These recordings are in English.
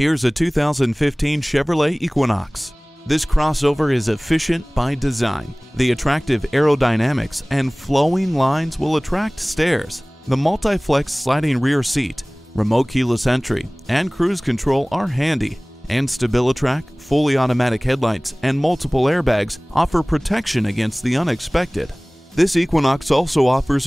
Here's a 2015 Chevrolet Equinox. This crossover is efficient by design. The attractive aerodynamics and flowing lines will attract stares. The multi-flex sliding rear seat, remote keyless entry, and cruise control are handy. And StabiliTrak, fully automatic headlights, and multiple airbags offer protection against the unexpected. This Equinox also offers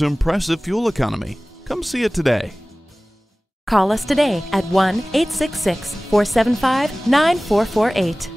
impressive fuel economy. Come see it today. Call us today at 1 866 475 9448.